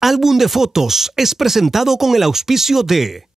Álbum de fotos es presentado con el auspicio de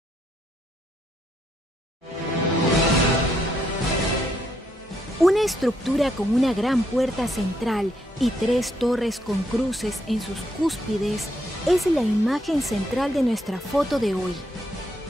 Una estructura con una gran puerta central y tres torres con cruces en sus cúspides es la imagen central de nuestra foto de hoy.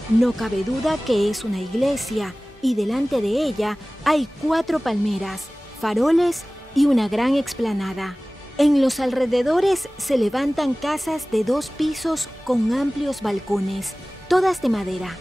No cabe duda que es una iglesia y delante de ella hay cuatro palmeras, faroles y una gran explanada. En los alrededores se levantan casas de dos pisos con amplios balcones, todas de madera.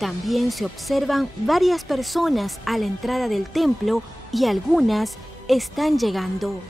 También se observan varias personas a la entrada del templo y algunas están llegando.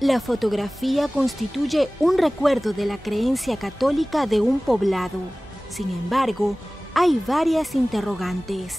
La fotografía constituye un recuerdo de la creencia católica de un poblado. Sin embargo, hay varias interrogantes.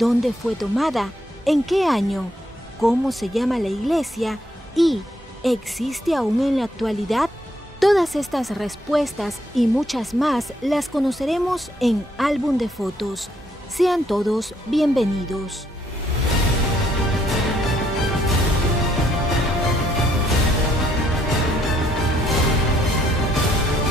¿Dónde fue tomada? ¿En qué año? ¿Cómo se llama la iglesia? ¿Y existe aún en la actualidad? Todas estas respuestas y muchas más las conoceremos en Álbum de Fotos. Sean todos bienvenidos.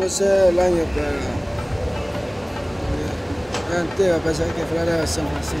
No sé el año, pero es antigua, pensaba que fuera San Francisco.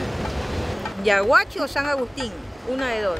Yaguachi o San Agustín, una de dos,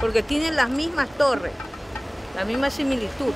porque tienen las mismas torres, la misma similitud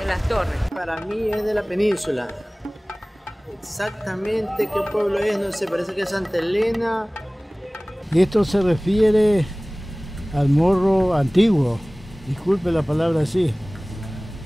en las torres. Para mí es de la península. Exactamente qué pueblo es, no sé, parece que es Santa Elena. Y esto se refiere al morro antiguo, disculpe la palabra así,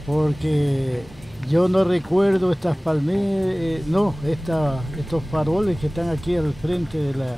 porque yo no recuerdo estas palmeras, eh, no, esta, estos faroles que están aquí al frente de la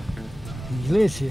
iglesia.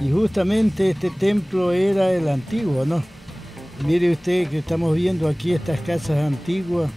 Y justamente este templo era el antiguo, ¿no? Mire usted que estamos viendo aquí estas casas antiguas,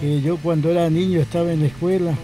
que yo cuando era niño estaba en la escuela.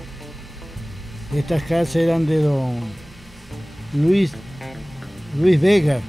Estas casas eran de don Luis, Luis Vega,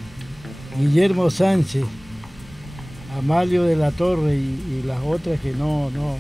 Guillermo Sánchez, Amalio de la Torre y, y las otras que no, no,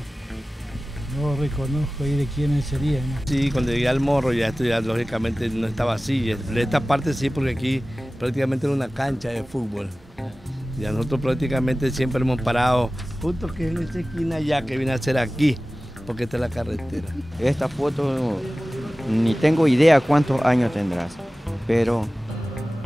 no reconozco ahí de quiénes serían. ¿no? Sí, cuando llegué al morro ya esto ya lógicamente no estaba así. De esta parte sí, porque aquí prácticamente era una cancha de fútbol. Ya nosotros prácticamente siempre hemos parado justo que en esa esquina ya que viene a ser aquí, porque esta es la carretera. Esta foto ni tengo idea cuántos años tendrás, pero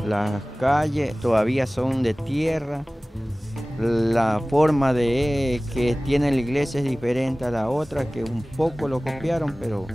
las calles todavía son de tierra, la forma de que tiene la iglesia es diferente a la otra, que un poco lo copiaron, pero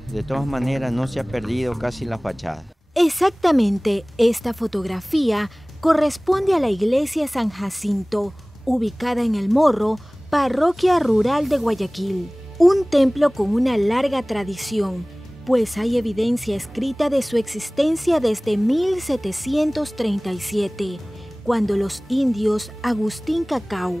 de todas maneras no se ha perdido casi la fachada. Exactamente, esta fotografía corresponde a la iglesia San Jacinto, ubicada en El Morro, parroquia rural de Guayaquil. Un templo con una larga tradición, pues hay evidencia escrita de su existencia desde 1737 cuando los indios Agustín Cacao,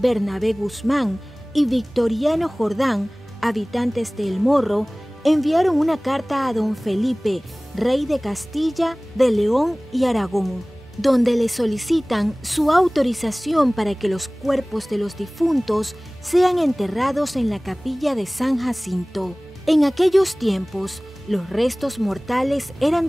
Bernabé Guzmán y Victoriano Jordán, habitantes de El Morro, enviaron una carta a don Felipe, rey de Castilla, de León y Aragón, donde le solicitan su autorización para que los cuerpos de los difuntos sean enterrados en la capilla de San Jacinto. En aquellos tiempos, los restos mortales eran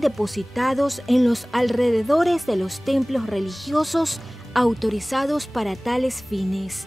depositados en los alrededores de los templos religiosos autorizados para tales fines.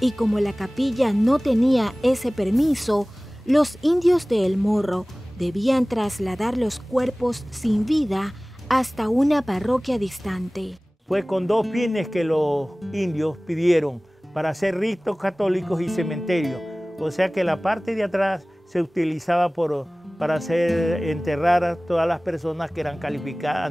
Y como la capilla no tenía ese permiso, los indios de El Morro debían trasladar los cuerpos sin vida hasta una parroquia distante. Fue con dos fines que los indios pidieron para hacer ritos católicos y cementerios. O sea que la parte de atrás se utilizaba por, para hacer enterrar a todas las personas que eran calificadas,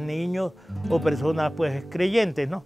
niños o personas pues creyentes, ¿no?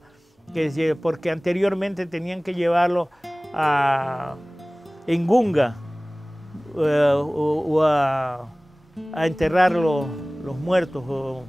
Que, porque anteriormente tenían que llevarlo a Engunga eh, o, a, enterrar los, muertos, o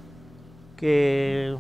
que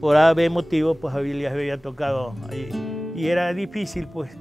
por haber motivo pues les había tocado ahí. Y era difícil pues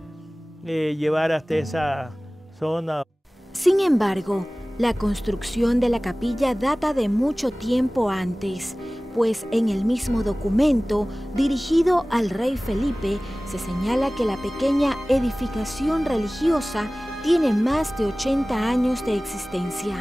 eh, llevar hasta esa zona. Sin embargo, la construcción de la capilla data de mucho tiempo antes, pues en el mismo documento dirigido al rey Felipe se señala que la pequeña edificación religiosa tiene más de 80 años de existencia.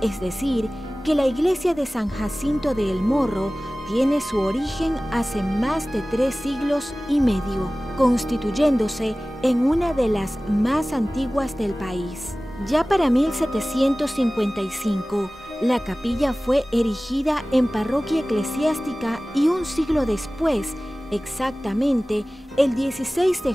Es decir, que la iglesia de San Jacinto de El Morro tiene su origen hace más de tres siglos y medio, constituyéndose en una de las más antiguas del país. Ya para 1755, la capilla fue erigida en parroquia eclesiástica y un siglo después, exactamente el 16 de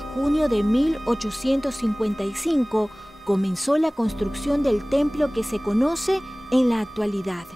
junio de 1855, comenzó la construcción del templo que se conoce en la actualidad,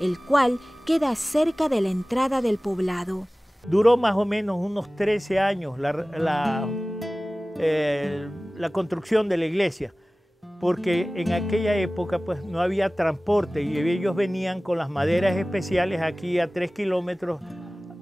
el cual queda cerca de la entrada del poblado. Duró más o menos unos 13 años la, eh, la construcción de la iglesia porque en aquella época pues no había transporte y ellos venían con las maderas especiales aquí a tres kilómetros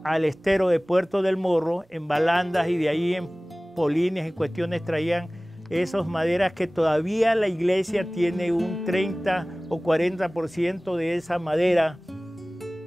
al estero de Puerto del Morro, en balandas y de ahí en polines y cuestiones traían esas maderas que todavía la iglesia tiene un 30 o 40% de esa madera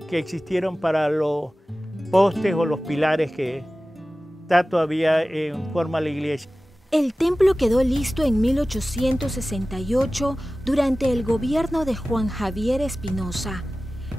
que existieron para los postes o los pilares que está todavía en forma la iglesia. El templo quedó listo en 1868 durante el gobierno de Juan Javier Espinosa.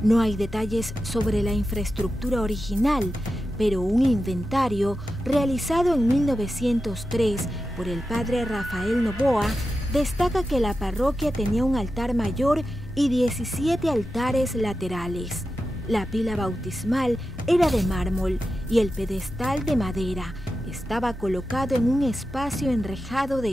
No hay detalles sobre la infraestructura original, pero un inventario realizado en 1903 por el padre Rafael Novoa destaca que la parroquia tenía un altar mayor y 17 altares laterales. La pila bautismal era de mármol y el pedestal de madera estaba colocado en un espacio enrejado de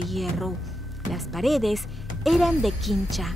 hierro. Las paredes eran de quincha.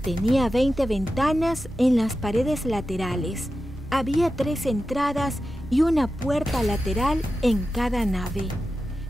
Tenía 20 ventanas en las paredes laterales. Había tres entradas y una puerta lateral en cada nave,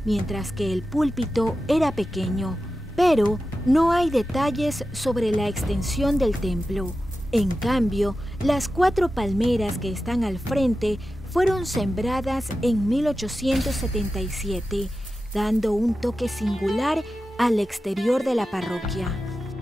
mientras que el púlpito era pequeño, pero no hay detalles sobre la extensión del templo. En cambio, las cuatro palmeras que están al frente fueron sembradas en 1877, dando un toque singular al exterior de la parroquia.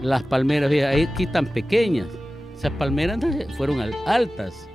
Las palmeras aquí están pequeñas, esas palmeras fueron altas,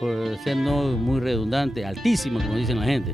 por ser no muy redundante, altísimas como dicen la gente.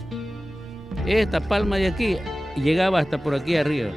Esta palma de aquí llegaba hasta por aquí arriba.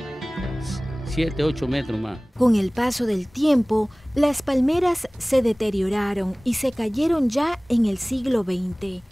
7, 8 metros más. Con el paso del tiempo, las palmeras se deterioraron y se cayeron ya en el siglo XX.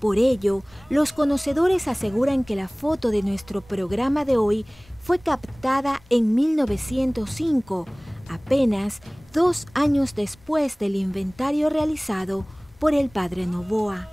Por ello, los conocedores aseguran que la foto de nuestro programa de hoy fue captada en 1905, apenas dos años después del inventario realizado por el padre Novoa.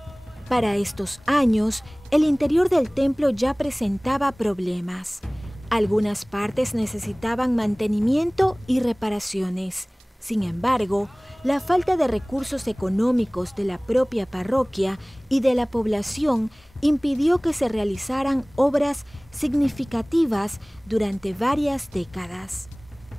Para estos años, el interior del templo ya presentaba problemas. Algunas partes necesitaban mantenimiento y reparaciones. Sin embargo, la falta de recursos económicos de la propia parroquia y de la población impidió que se realizaran obras significativas durante varias décadas.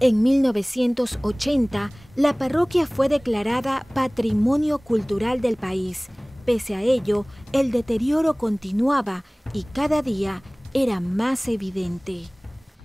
En 1980, la parroquia fue declarada Patrimonio Cultural del país. Pese a ello, el deterioro continuaba y cada día era más evidente.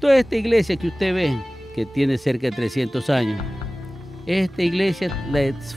Toda esta iglesia que usted ve, que tiene cerca de 300 años, esta iglesia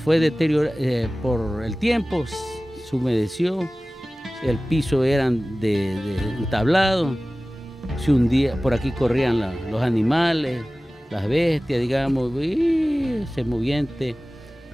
fue deteriorada eh, por el tiempo, se humedeció, el piso era de, de tablado, se hundía, por aquí corrían los animales, las bestias, digamos, y se moviente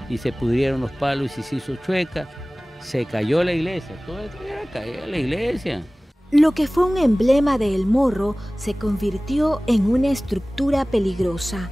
y se pudrieron los palos y se hizo chueca, se cayó la iglesia, todo esto era la iglesia. Lo que fue un emblema de El Morro se convirtió en una estructura peligrosa.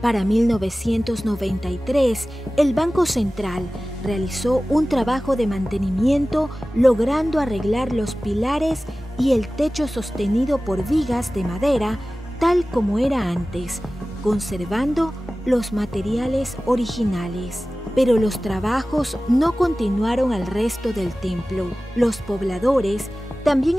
Para 1993, el Banco Central realizó un trabajo de mantenimiento logrando arreglar los pilares y el techo sostenido por vigas de madera tal como era antes, conservando los materiales originales. Pero los trabajos no continuaron al resto del templo. Los pobladores también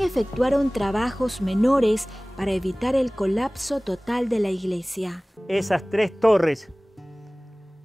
efectuaron trabajos menores para evitar el colapso total de la iglesia. Esas tres torres,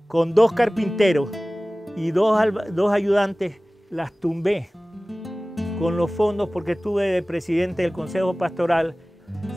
con dos carpinteros y dos, dos ayudantes, las tumbé con los fondos porque estuve de presidente del Consejo Pastoral,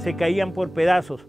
se caían por pedazos.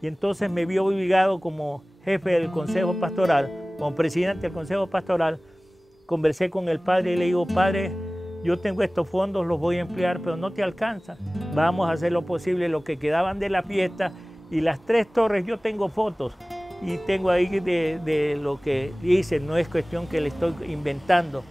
Y entonces me vio obligado como jefe del Consejo Pastoral, como presidente del Consejo Pastoral, conversé con el padre y le digo, padre, yo tengo estos fondos, los voy a emplear, pero no te alcanza. Vamos a hacer lo posible, lo que quedaban de la fiesta y las tres torres, yo tengo fotos, y tengo ahí de, de lo que dice, no es cuestión que le estoy inventando.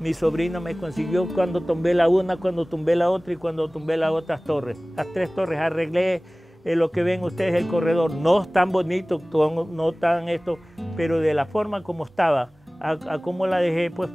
Mi sobrino me consiguió cuando tumbé la una, cuando tumbé la otra y cuando tumbé las otras torres. Las tres torres arreglé eh, lo que ven ustedes el corredor. No tan bonito, no tan esto, pero de la forma como estaba, a, a cómo la dejé, pues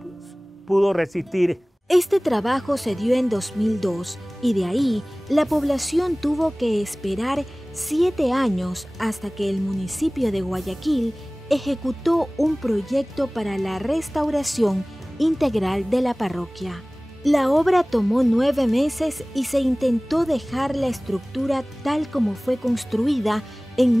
pudo resistir. Este trabajo se dio en 2002 y de ahí la población tuvo que esperar siete años hasta que el municipio de Guayaquil ejecutó un proyecto para la restauración integral de la parroquia. La obra tomó nueve meses y se intentó dejar la estructura tal como fue construida en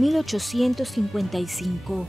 1855.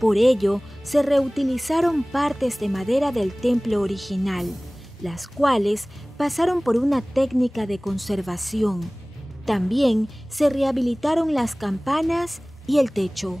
Por ello, se reutilizaron partes de madera del templo original, las cuales pasaron por una técnica de conservación. También se rehabilitaron las campanas y el techo.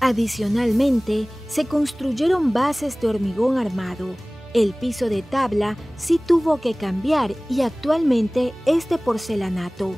Adicionalmente, se construyeron bases de hormigón armado. El piso de tabla sí tuvo que cambiar y actualmente es de porcelanato.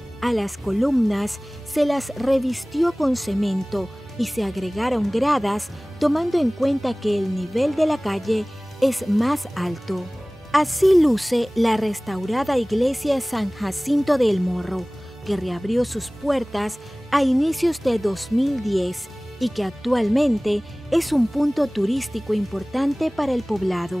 A las columnas se las revistió con cemento y se agregaron gradas tomando en cuenta que el nivel de la calle es más alto. Así luce la restaurada iglesia San Jacinto del Morro, que reabrió sus puertas a inicios de 2010 y que actualmente es un punto turístico importante para el poblado.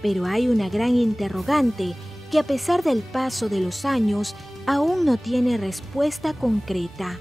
Pero hay una gran interrogante que a pesar del paso de los años aún no tiene respuesta concreta.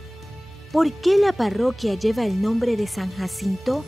¿Por qué la parroquia lleva el nombre de San Jacinto?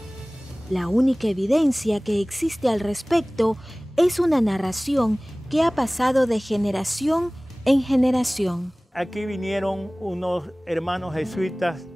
La única evidencia que existe al respecto es una narración que ha pasado de generación en generación. Aquí vinieron unos hermanos jesuitas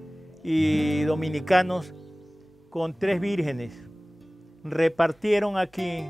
y dominicanos con tres vírgenes. Repartieron aquí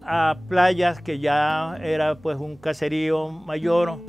a playas que ya era pues un caserío mayor,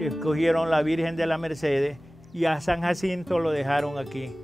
escogieron la Virgen de la Mercedes y a San Jacinto lo dejaron aquí.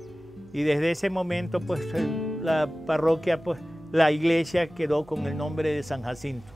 Y desde ese momento, pues la parroquia, pues la iglesia quedó con el nombre de San Jacinto.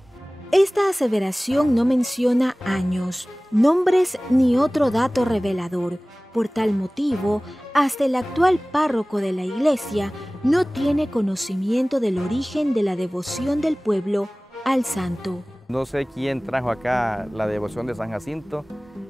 Esta aseveración no menciona años, nombres ni otro dato revelador. Por tal motivo, hasta el actual párroco de la iglesia no tiene conocimiento del origen de la devoción del pueblo al santo. No sé quién trajo acá la devoción de San Jacinto,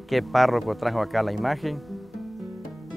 qué párroco trajo acá la imagen,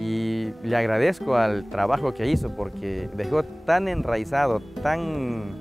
y le agradezco al trabajo que hizo porque dejó tan enraizado, tan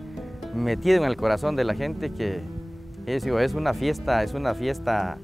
metido en el corazón de la gente que es, es una fiesta, es una fiesta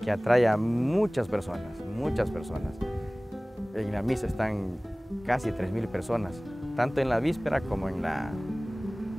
que atrae a muchas personas, muchas personas. En la misa están casi 3.000 personas, tanto en la víspera como en la,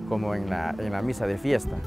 como en la, en la misa de fiesta.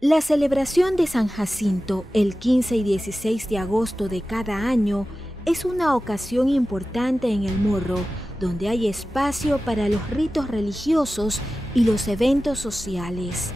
La celebración de San Jacinto el 15 y 16 de agosto de cada año es una ocasión importante en el Morro, donde hay espacio para los ritos religiosos y los eventos sociales.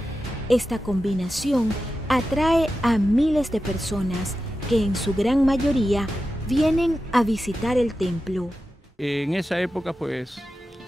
Esta combinación atrae a miles de personas que en su gran mayoría vienen a visitar el templo. En esa época pues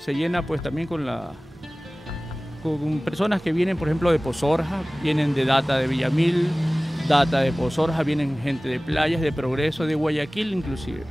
se llena pues también con la con personas que vienen por ejemplo de Pozorja, vienen de Data de Villamil, Data de Pozorja, vienen gente de playas, de Progreso, de Guayaquil inclusive.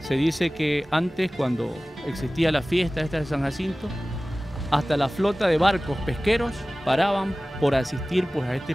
Se dice que antes, cuando existía la fiesta esta de San Jacinto, hasta la flota de barcos pesqueros paraban por asistir pues, a este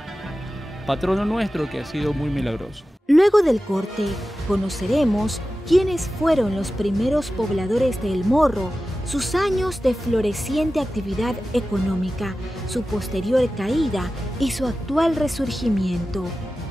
patrono nuestro que ha sido muy milagroso. Luego del corte, conoceremos quiénes fueron los primeros pobladores de El Morro, sus años de floreciente actividad económica, su posterior caída y su actual resurgimiento.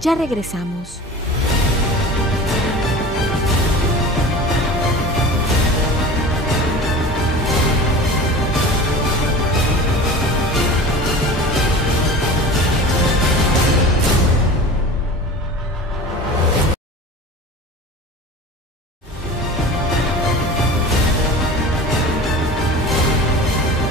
Ya regresamos.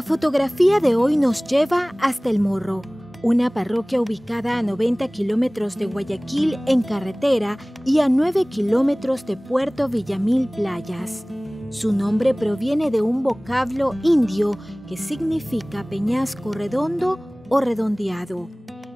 La fotografía de hoy nos lleva hasta El Morro, una parroquia ubicada a 90 kilómetros de Guayaquil en carretera y a 9 kilómetros de Puerto Villamil Playas. Su nombre proviene de un vocablo indio que significa peñasco redondo o redondeado.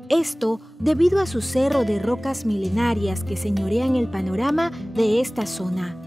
Esto debido a su cerro de rocas milenarias que señorean el panorama de esta zona,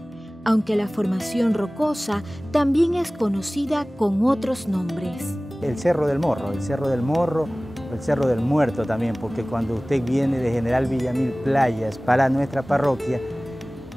aunque la formación rocosa también es conocida con otros nombres. El Cerro del Morro, el Cerro del Morro, el Cerro del Muerto también, porque cuando usted viene de General Villamil Playas para nuestra parroquia,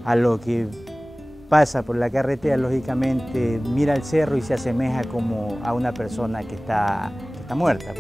a lo que pasa por la carretera, lógicamente mira el cerro y se asemeja como a una persona que está, está muerta.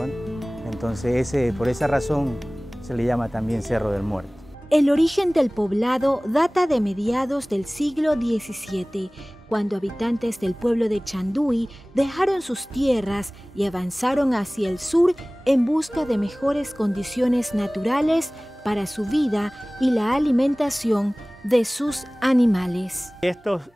Entonces ese, por esa razón se le llama también Cerro del Muerto. El origen del poblado data de mediados del siglo XVII, cuando habitantes del pueblo de Chanduy dejaron sus tierras y avanzaron hacia el sur en busca de mejores condiciones naturales para su vida y la alimentación de sus animales. Estos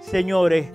señores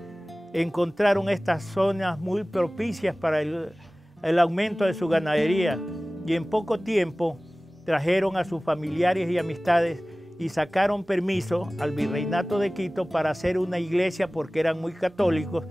encontraron estas zonas muy propicias para el aumento de su ganadería y en poco tiempo trajeron a sus familiares y amistades y sacaron permiso al virreinato de Quito para hacer una iglesia porque eran muy católicos.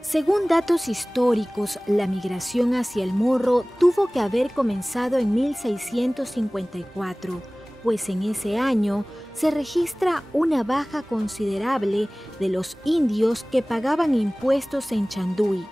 Según datos históricos, la migración hacia el Morro tuvo que haber comenzado en 1654, pues en ese año se registra una baja considerable de los indios que pagaban impuestos en Chanduy.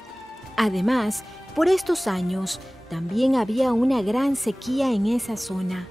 Además, por estos años también había una gran sequía en esa zona.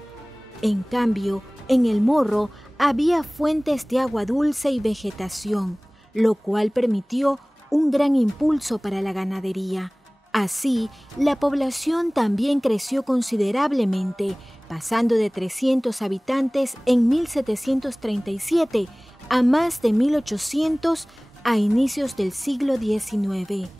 En cambio, en el morro había fuentes de agua dulce y vegetación, lo cual permitió un gran impulso para la ganadería. Así, la población también creció considerablemente, pasando de 300 habitantes en 1737 a más de 1800 a inicios del siglo XIX.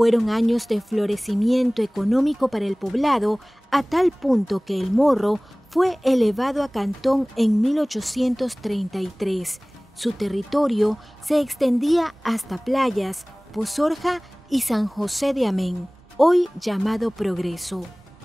Fueron años de florecimiento económico para el poblado a tal punto que el morro fue elevado a cantón en 1833. Su territorio se extendía hasta playas, Pozorja y San José de Amén, hoy llamado Progreso.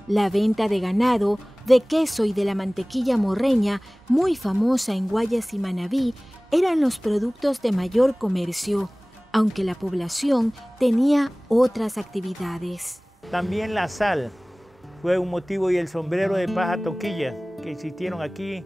La venta de ganado, de queso y de la mantequilla morreña, muy famosa en Guayas y Manabí, eran los productos de mayor comercio, aunque la población tenía otras actividades. También la sal fue un motivo y el sombrero de paja toquilla que existieron aquí.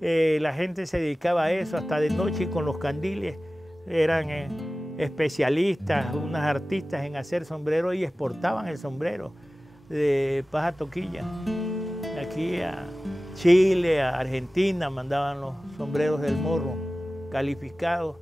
eh, la gente se dedicaba a eso hasta de noche con los candiles. Eran eh, especialistas, unas artistas en hacer sombreros y exportaban el sombrero de paja toquilla. Aquí a Chile, a Argentina mandaban los sombreros del morro calificados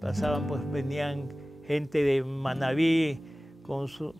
pasaban, pues venían gente de Manabí con sus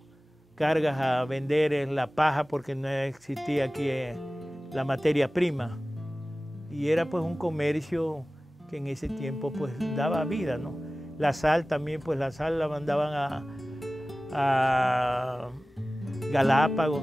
cargas a vender en la paja porque no existía aquí eh, la materia prima. Y era pues un comercio que en ese tiempo pues daba vida, ¿no? La sal también, pues la sal la mandaban a, Galápagos,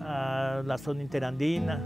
a la zona interandina,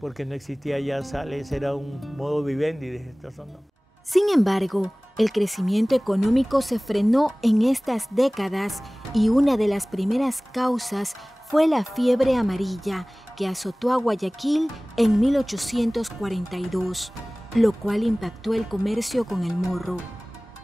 porque no existía ya sal, ese era un modo vivendi de esta zona. Sin embargo, el crecimiento económico se frenó en estas décadas y una de las primeras causas fue la fiebre amarilla que azotó a Guayaquil en 1842, lo cual impactó el comercio con el morro.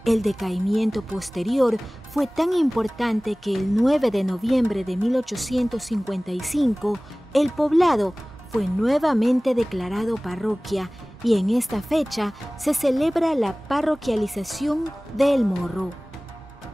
El decaimiento posterior fue tan importante que el 9 de noviembre de 1855 el poblado fue nuevamente declarado parroquia y en esta fecha se celebra la parroquialización del Morro.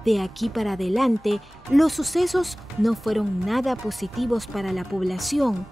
De aquí para adelante, los sucesos no fueron nada positivos para la población.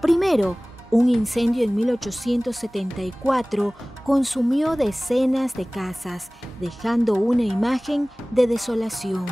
Primero, un incendio en 1874 consumió decenas de casas, dejando una imagen de desolación.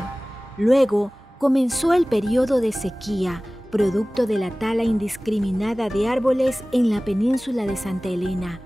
Luego, comenzó el periodo de sequía, producto de la tala indiscriminada de árboles en la península de Santa Elena.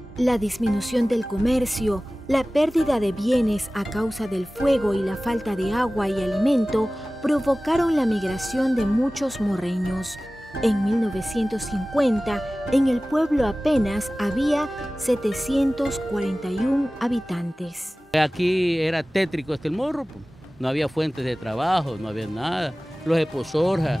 La disminución del comercio, la pérdida de bienes a causa del fuego y la falta de agua y alimento provocaron la migración de muchos morreños. En 1950, en el pueblo apenas había 741 habitantes. Aquí era tétrico este morro, pues. no había fuentes de trabajo, no había nada. Los de Pozorja,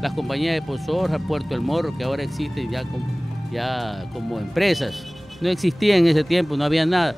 las compañías de Pozorja, Puerto El Morro, que ahora existen ya como empresas, no existían en ese tiempo, no había nada.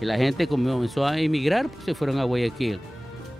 Y la gente comenzó a emigrar, pues se fueron a Guayaquil.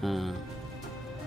Ah,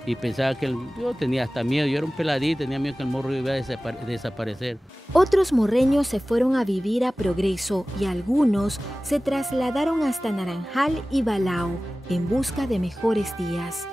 y pensaba que yo tenía hasta miedo, yo era un peladito, tenía miedo que el morro iba a desaparecer. Otros morreños se fueron a vivir a Progreso y algunos se trasladaron hasta Naranjal y Balao en busca de mejores días.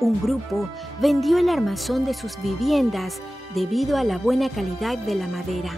Un grupo vendió el armazón de sus viviendas debido a la buena calidad de la madera.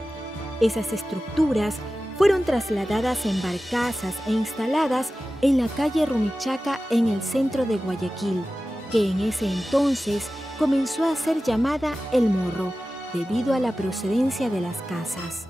Esas estructuras fueron trasladadas en barcazas e instaladas en la calle Rumichaca en el centro de Guayaquil, que en ese entonces comenzó a ser llamada El Morro debido a la procedencia de las casas.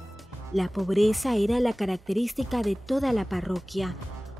La pobreza era la característica de toda la parroquia.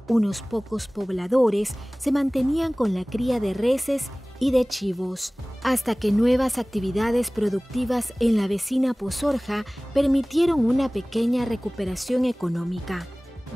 Unos pocos pobladores se mantenían con la cría de reses y de chivos, hasta que nuevas actividades productivas en la vecina Pozorja permitieron una pequeña recuperación económica.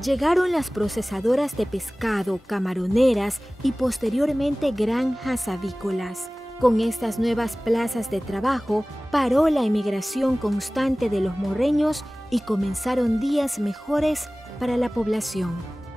Llegaron las procesadoras de pescado, camaroneras y posteriormente granjas avícolas. Con estas nuevas plazas de trabajo paró la emigración constante de los morreños y comenzaron días mejores para la población.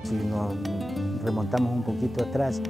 Si nos remontamos un poquito atrás,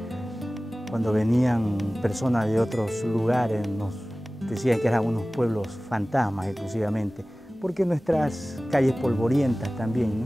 cuando venían personas de otros lugares, nos decían que eran unos pueblos fantasmas exclusivamente, porque nuestras calles polvorientas también,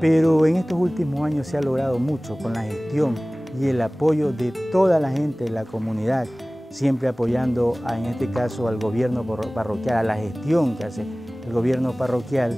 Pero en estos últimos años se ha logrado mucho con la gestión y el apoyo de toda la gente de la comunidad, siempre apoyando en este caso al gobierno parroquial, a la gestión que hace el gobierno parroquial.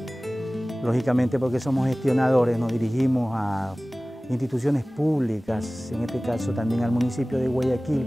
Lógicamente porque somos gestionadores, nos dirigimos a instituciones públicas, en este caso también al municipio de Guayaquil,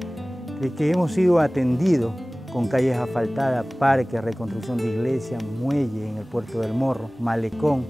de que hemos sido atendidos con calles asfaltadas, parques, reconstrucción de iglesias, muelle en el puerto del Morro, malecón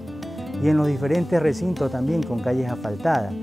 y en los diferentes recintos también con calles asfaltadas.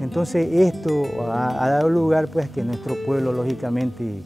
Entonces esto ha, dado lugar pues que nuestro pueblo lógicamente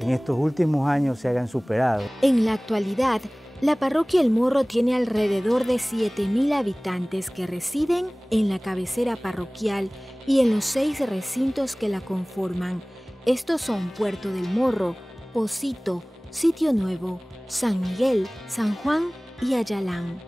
en estos últimos años se hagan superado. En la actualidad, la parroquia El Morro tiene alrededor de 7.000 habitantes que residen en la cabecera parroquial y en los seis recintos que la conforman. Estos son Puerto del Morro, Pocito, Sitio Nuevo, San Miguel, San Juan y Ayalán.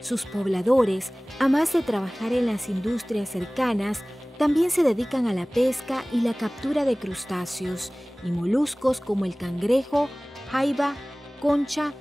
Sus pobladores, a más de trabajar en las industrias cercanas, también se dedican a la pesca y la captura de crustáceos y moluscos como el cangrejo, jaiba, concha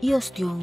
y ostión.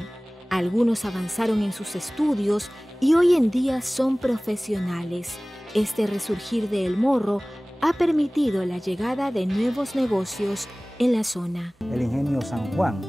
Algunos avanzaron en sus estudios y hoy en día son profesionales. Este resurgir de El Morro ha permitido la llegada de nuevos negocios en la zona. El ingenio San Juan,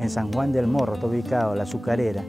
en San Juan del Morro, está ubicado la azucarera.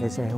Ese es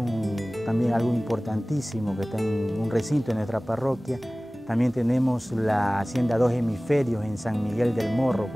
también algo importantísimo que está en un recinto en nuestra parroquia. También tenemos la hacienda Dos Hemisferios en San Miguel del Morro,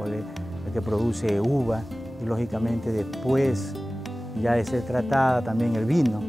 que produce uva y lógicamente después ya de ser tratada también el vino.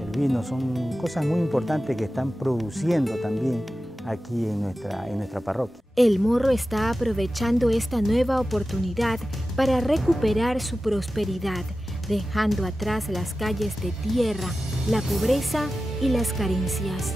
El vino son cosas muy importantes que están produciendo también aquí en nuestra, en nuestra parroquia. El Morro está aprovechando esta nueva oportunidad para recuperar su prosperidad, dejando atrás las calles de tierra, la pobreza y las carencias.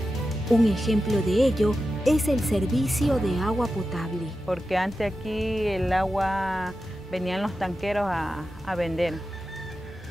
Un ejemplo de ello es el servicio de agua potable. Porque antes aquí el agua venían los tanqueros a, a vender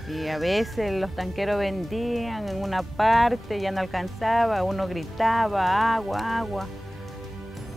y a veces los tanqueros vendían en una parte, ya no alcanzaba, uno gritaba, agua, agua.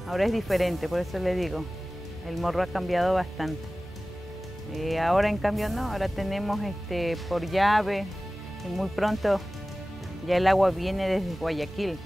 Ahora es diferente, por eso le digo, el morro ha cambiado bastante. Ahora en cambio no, ahora tenemos este, por llave y muy pronto ya el agua viene desde Guayaquil.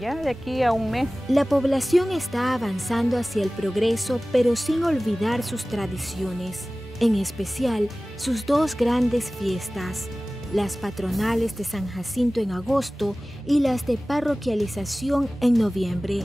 Ya de aquí a un mes. La población está avanzando hacia el progreso, pero sin olvidar sus tradiciones en especial sus dos grandes fiestas, las patronales de San Jacinto en agosto y las de parroquialización en noviembre,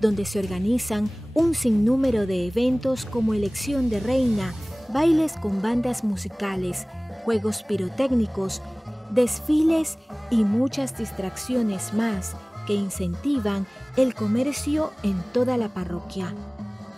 donde se organizan un sinnúmero de eventos como elección de reina, bailes con bandas musicales, juegos pirotécnicos, desfiles y muchas distracciones más que incentivan el comercio en toda la parroquia.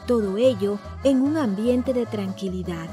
Todo ello en un ambiente de tranquilidad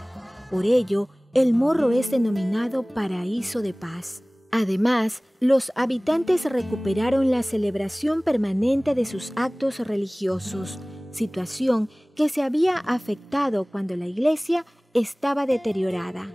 por ello, el morro es denominado paraíso de paz. Además, los habitantes recuperaron la celebración permanente de sus actos religiosos, situación que se había afectado cuando la iglesia estaba deteriorada.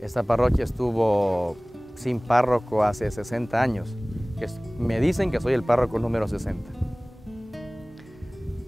Esta parroquia estuvo sin párroco hace 60 años. Me dicen que soy el párroco número 60.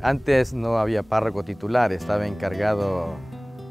Antes no había párroco titular, estaba encargado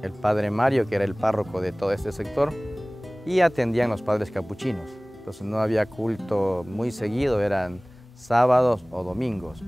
el padre Mario, que era el párroco de todo este sector, y atendían los padres capuchinos. Entonces no había culto muy seguido, eran sábados o domingos.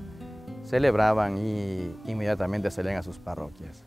Celebraban y inmediatamente salían a sus parroquias.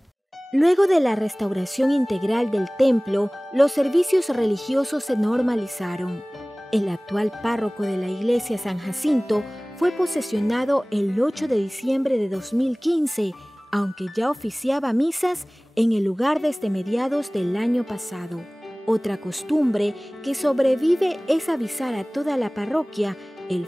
Luego de la restauración integral del templo, los servicios religiosos se normalizaron. El actual párroco de la iglesia San Jacinto fue posesionado el 8 de diciembre de 2015, aunque ya oficiaba misas en el lugar desde mediados del año pasado. Otra costumbre que sobrevive es avisar a toda la parroquia el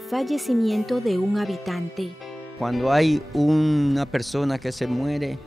fallecimiento de un habitante. Cuando hay una persona que se muere,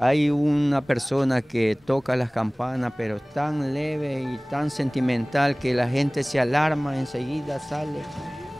hay una persona que toca las campanas, pero tan leve y tan sentimental que la gente se alarma, enseguida sale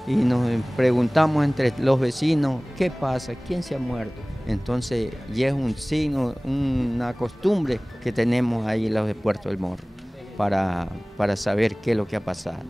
y nos preguntamos entre los vecinos, ¿qué pasa? ¿Quién se ha muerto? Entonces ya es un signo, una costumbre que tenemos ahí en los de Puerto del Morro para, para saber qué es lo que ha pasado.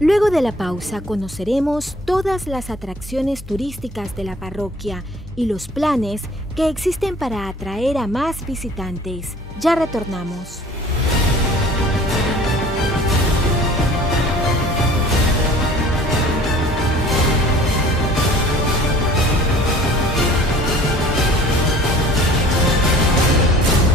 Luego de la pausa conoceremos todas las atracciones turísticas de la parroquia y los planes que existen para atraer a más visitantes. Ya retornamos.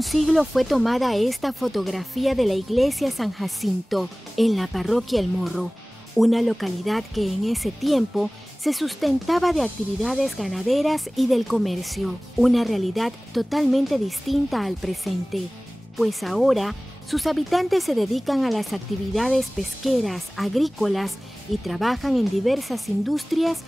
Un siglo fue tomada esta fotografía de la iglesia San Jacinto en la parroquia El Morro, una localidad que en ese tiempo se sustentaba de actividades ganaderas y del comercio, una realidad totalmente distinta al presente, pues ahora sus habitantes se dedican a las actividades pesqueras, agrícolas y trabajan en diversas industrias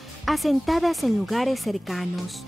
asentadas en lugares cercanos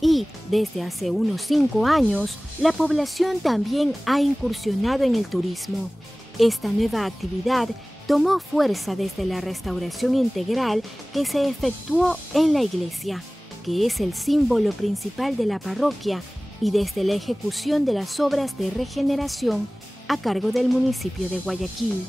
y desde hace unos cinco años la población también ha incursionado en el turismo. Esta nueva actividad tomó fuerza desde la restauración integral que se efectuó en la iglesia, que es el símbolo principal de la parroquia, y desde la ejecución de las obras de regeneración a cargo del municipio de Guayaquil.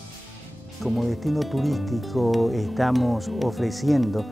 Como destino turístico estamos ofreciendo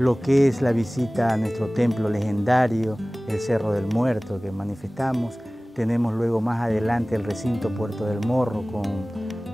lo que es la visita a nuestro templo legendario, el Cerro del Muerto que manifestamos. Tenemos luego más adelante el recinto Puerto del Morro con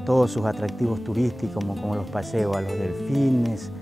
todos sus atractivos turísticos como, los paseos a los delfines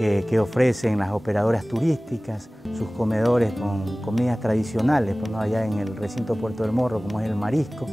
eh, que ofrecen las operadoras turísticas, sus comedores con comidas tradicionales, pues, allá en el recinto Puerto del Morro como es el marisco.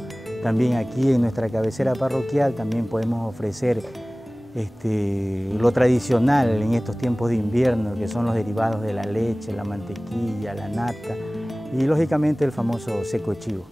También aquí en nuestra cabecera parroquial también podemos ofrecer este, lo tradicional en estos tiempos de invierno, que son los derivados de la leche, la mantequilla, la nata y lógicamente el famoso seco chivo.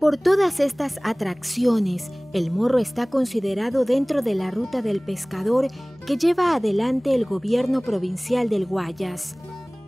Por todas estas atracciones, el morro está considerado dentro de la ruta del pescador que lleva adelante el gobierno provincial del Guayas.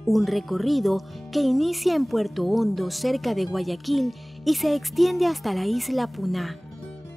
Un recorrido que inicia en Puerto Hondo, cerca de Guayaquil, y se extiende hasta la isla Puná.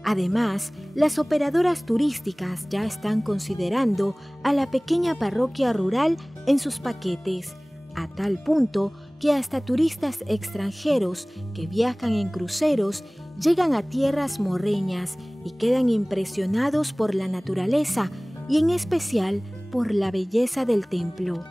Además, las operadoras turísticas ya están considerando a la pequeña parroquia rural en sus paquetes, a tal punto que hasta turistas extranjeros que viajan en cruceros llegan a tierras morreñas y quedan impresionados por la naturaleza y en especial por la belleza del templo.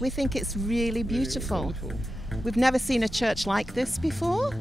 We think it's really beautiful. We've never seen a church like this before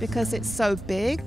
because it's so big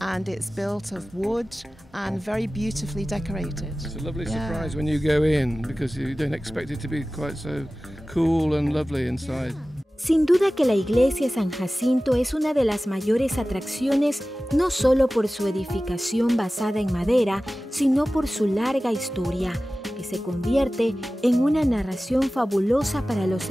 and it's built of wood and very beautifully decorated. It's a lovely yeah. surprise when you go in because you don't expect it to be quite so cool and lovely inside. Sin duda que la iglesia San Jacinto es una de las mayores atracciones no solo por su edificación basada en madera, sino por su larga historia, que se convierte en una narración fabulosa para los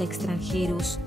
extranjeros.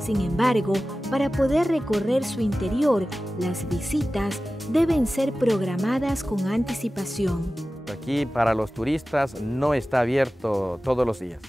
Sin embargo, para poder recorrer su interior, las visitas deben ser programadas con anticipación. Aquí para los turistas no está abierto todos los días,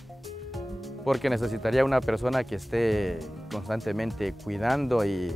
porque necesitaría una persona que esté constantemente cuidando y,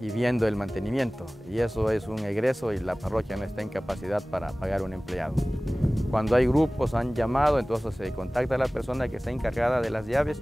viendo el mantenimiento, y eso es un egreso y la parroquia no está en capacidad para pagar un empleado. Cuando hay grupos han llamado, entonces se contacta a la persona que está encargada de las llaves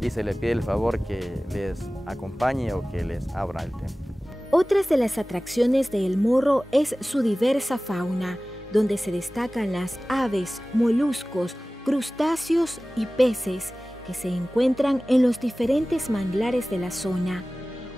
y se le pide el favor que les acompañe o que les abra el templo. Otras de las atracciones de El Morro es su diversa fauna, donde se destacan las aves, moluscos, crustáceos y peces que se encuentran en los diferentes manglares de la zona.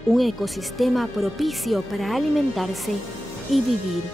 Un ecosistema propicio para alimentarse y vivir.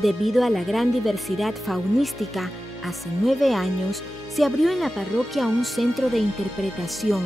Debido a la gran diversidad faunística, hace nueve años se abrió en la parroquia un centro de interpretación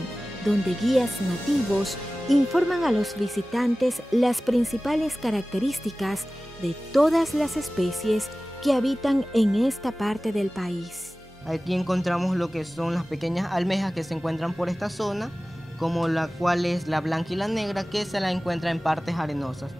donde guías nativos informan a los visitantes las principales características de todas las especies que habitan en esta parte del país. Aquí encontramos lo que son las pequeñas almejas que se encuentran por esta zona, como la cual es la blanca y la negra que se la encuentra en partes arenosas.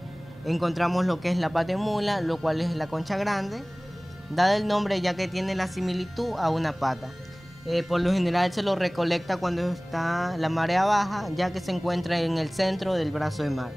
Encontramos lo que es la patemula, lo cual es la concha grande, dada el nombre ya que tiene la similitud a una pata. Eh, por lo general se lo recolecta cuando está la marea baja, ya que se encuentra en el centro del brazo de mar.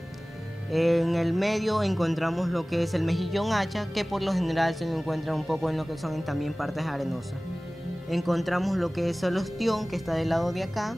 En el medio encontramos lo que es el mejillón hacha, que por lo general se encuentra un poco en lo que son también partes arenosas. Encontramos lo que es el ostión, que está del lado de acá,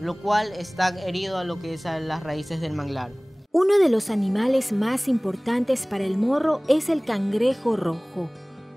lo cual está herido a lo que es a las raíces del manglar. Uno de los animales más importantes para el morro es el cangrejo rojo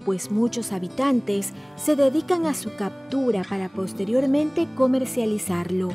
pues muchos habitantes se dedican a su captura para posteriormente comercializarlo.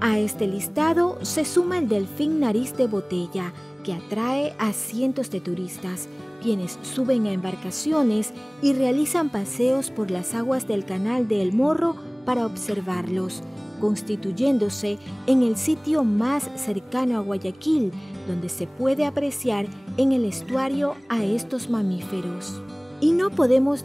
A este listado se suma el delfín nariz de botella, que atrae a cientos de turistas, quienes suben a embarcaciones y realizan paseos por las aguas del canal de El Morro para observarlos, constituyéndose en el sitio más cercano a Guayaquil, donde se puede apreciar en el estuario a estos mamíferos. Y no podemos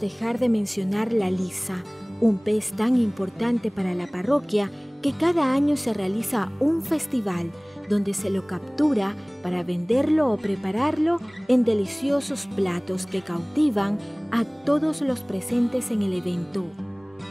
dejar de mencionar la lisa, un pez tan importante para la parroquia que cada año se realiza un festival donde se lo captura para venderlo o prepararlo en deliciosos platos que cautivan a todos los presentes en el evento.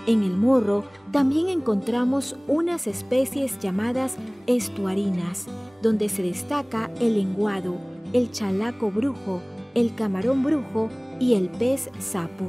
En el morro también encontramos unas especies llamadas estuarinas, donde se destaca el lenguado, el chalaco brujo, el camarón brujo y el pez sapo.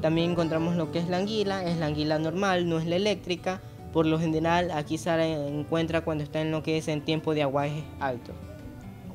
También encontramos lo que es la anguila, es la anguila normal, no es la eléctrica. Por lo general aquí se encuentra cuando está en lo que es en tiempo de aguaje alto.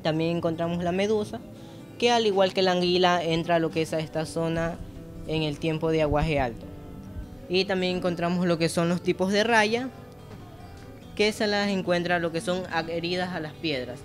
También encontramos la medusa, que al igual que la anguila entra a lo que es a esta zona en el tiempo de aguaje alto. Y también encontramos lo que son los tipos de raya, que se las encuentra lo que son adheridas a las piedras.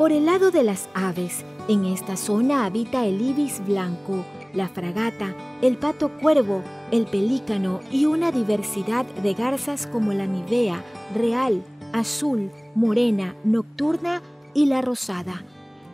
Por el lado de las aves, en esta zona habita el ibis blanco, la fragata, el pato cuervo, el pelícano y una diversidad de garzas como la nivea, real, azul, morena, nocturna y la rosada.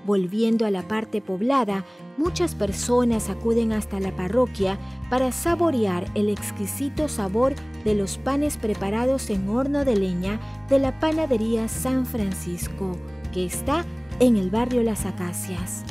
Volviendo a la parte poblada, muchas personas acuden hasta la parroquia para saborear el exquisito sabor de los panes preparados en horno de leña de la panadería San Francisco que está en el barrio Las Acacias.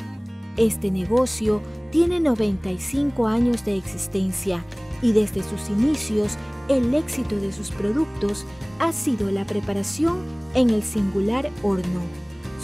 Este negocio tiene 95 años de existencia y desde sus inicios el éxito de sus productos ha sido la preparación en el singular horno.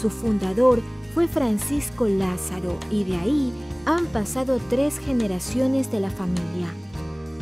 Su fundador fue Francisco Lázaro y de ahí han pasado tres generaciones de la familia.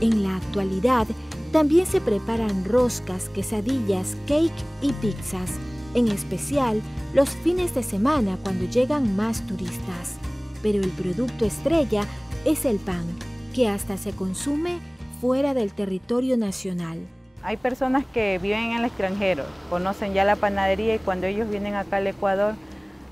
En la actualidad también se preparan roscas, quesadillas, cake y pizzas, en especial los fines de semana cuando llegan más turistas. Pero el producto estrella es el pan, que hasta se consume fuera del territorio nacional. Hay personas que viven en el extranjero, conocen ya la panadería y cuando ellos vienen acá al Ecuador,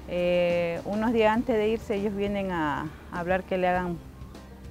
eh, unos días antes de irse ellos vienen a hablar que le hagan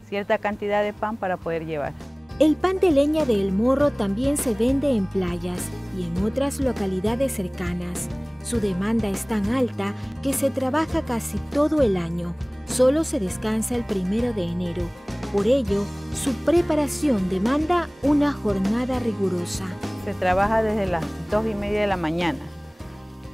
cierta cantidad de pan para poder llevar. El pan de leña de El Morro también se vende en playas y en otras localidades cercanas. Su demanda es tan alta que se trabaja casi todo el año. Solo se descansa el primero de enero. Por ello, su preparación demanda una jornada rigurosa. Se trabaja desde las dos y media de la mañana.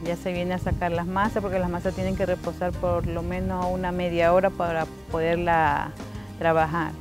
Ya se viene a sacar las masas porque las masas tienen que reposar por lo menos una media hora para poderla trabajar.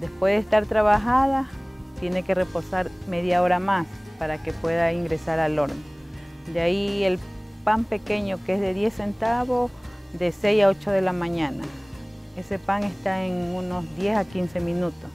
Después de estar trabajada, tiene que reposar media hora más para que pueda ingresar al horno. De ahí el pan pequeño que es de 10 centavos, de 6 a 8 de la mañana. Ese pan está en unos 10 a 15 minutos.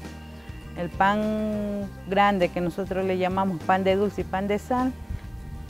El pan grande que nosotros le llamamos pan de dulce y pan de sal,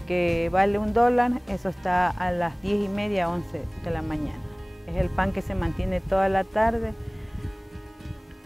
que vale un dólar, eso está a las 10 y media, 11 de la mañana. Es el pan que se mantiene toda la tarde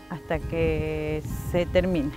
hasta que se termine.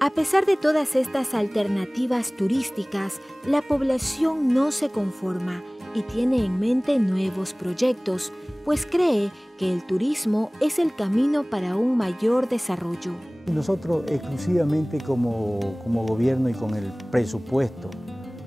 A pesar de todas estas alternativas turísticas, la población no se conforma y tiene en mente nuevos proyectos, pues cree que el turismo es el camino para un mayor desarrollo. Nosotros exclusivamente como, como gobierno y con el presupuesto,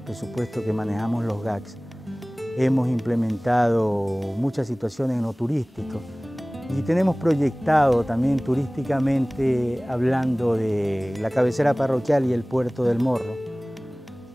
presupuesto que manejamos los GACS, hemos implementado muchas situaciones en lo turístico y tenemos proyectado también turísticamente, hablando de la cabecera parroquial y el puerto del Morro,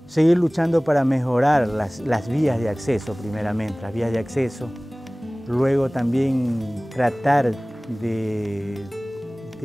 seguir luchando para mejorar las, vías de acceso primeramente, las vías de acceso, luego también tratar de,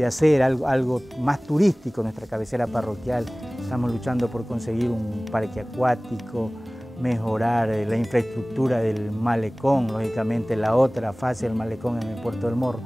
hacer algo, algo, más turístico nuestra cabecera parroquial. Estamos luchando por conseguir un parque acuático, mejorar eh, la infraestructura del malecón, lógicamente la otra fase del malecón en el puerto del Morro,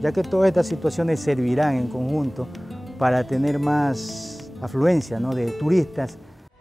ya que todas estas situaciones servirán en conjunto para tener más afluencia ¿no? de turistas.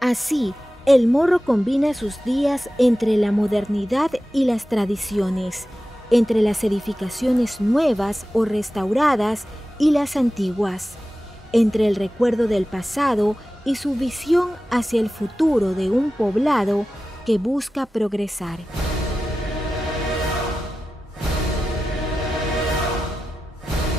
Así, el Morro combina sus días entre la modernidad y las tradiciones, entre las edificaciones nuevas o restauradas y las antiguas, entre el recuerdo del pasado y su visión hacia el futuro de un poblado que busca progresar.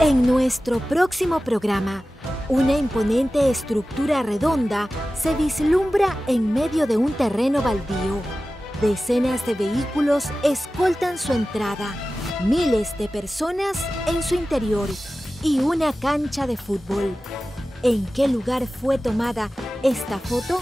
En nuestro próximo programa, una imponente estructura redonda se vislumbra en medio de un terreno baldío. Decenas de vehículos escoltan su entrada miles de personas en su interior y una cancha de fútbol. ¿En qué lugar fue tomada esta foto?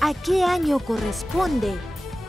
¿A qué año corresponde?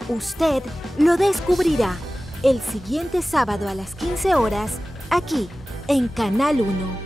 Usted lo descubrirá el siguiente sábado a las 15 horas aquí en Canal 1.